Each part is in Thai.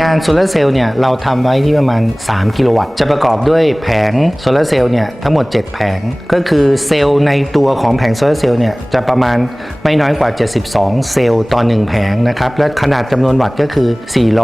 งานโซลาร์เซลล์เนี่ยเราทำไว้ที่ประมาณ 3 กิโลวัตต์ จะประกอบด้วยแผงโซลาร์เซลล์เนี่ยทั้งหมด 7 แผง ก็คือเซลล์ในตัวของแผงโซลาร์เซลล์เนี่ยจะประมาณไม่น้อยกว่า 72 เซลล์ต่อ 1 แผงนะครับ และขนาดจำนวนวัตต์ก็คือ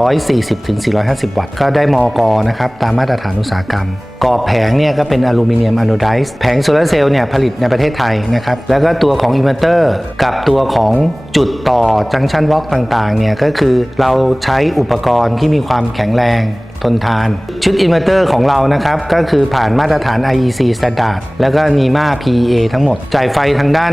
440ถึง450 วัตต์ ก็ได้มอกนะครับตามมาตรฐานอุตสาหกรรม กรอบแผงเนี่ยก็เป็นอลูมิเนียมอะโนไดซ์แผงโซลาร์เซลล์เนี่ยผลิตในประเทศไทยนะครับ แล้วก็ตัวของอินเวอร์เตอร์กับตัวของจุดต่อจังชันวอล์กต่างๆเนี่ยก็คือเราใช้อุปกรณ์ที่มีความแข็งแรง ทนทาน ชุดอินเวอร์เตอร์ของเรานะครับ ก็คือผ่านมาตรฐาน IEC Standard แล้วก็ NEMA PEA ทั้งหมด จ่ายไฟทางด้าน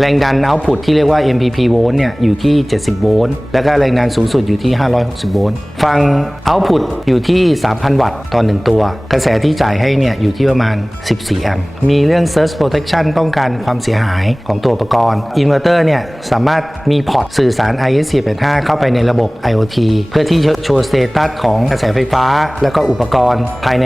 แรงดันเอาต์พุตที่เรียกว่า MPP โวลต์เนี่ยอยู่ที่ 70 โวลต์แล้วก็แรงดันสูงสุดอยู่ที่ 560 โวลต์ฟังเอาต์พุตอยู่ที่ 3,000 วัตต์ต่อ1ตัว กระแสที่จ่ายให้เนี่ยอยู่ที่ประมาณ 14 แอมป์มีเรื่อง Surge Protection ป้องกันความเสียหายของตัวอุปกรณ์อินเวอร์เตอร์เนี่ยสามารถมีพอร์ตสื่อสาร IS485 เข้าไปในระบบ IoT เพื่อที่โชว์สเตตัสของกระแสไฟฟ้าแล้วก็อุปกรณ์ ภายใน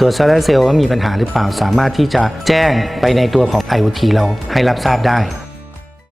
ตัวโซลาร์เซลล์ว่ามีปัญหาหรือเปล่า สามารถที่จะแจ้งไปในตัวของ IoT เราให้รับทราบได้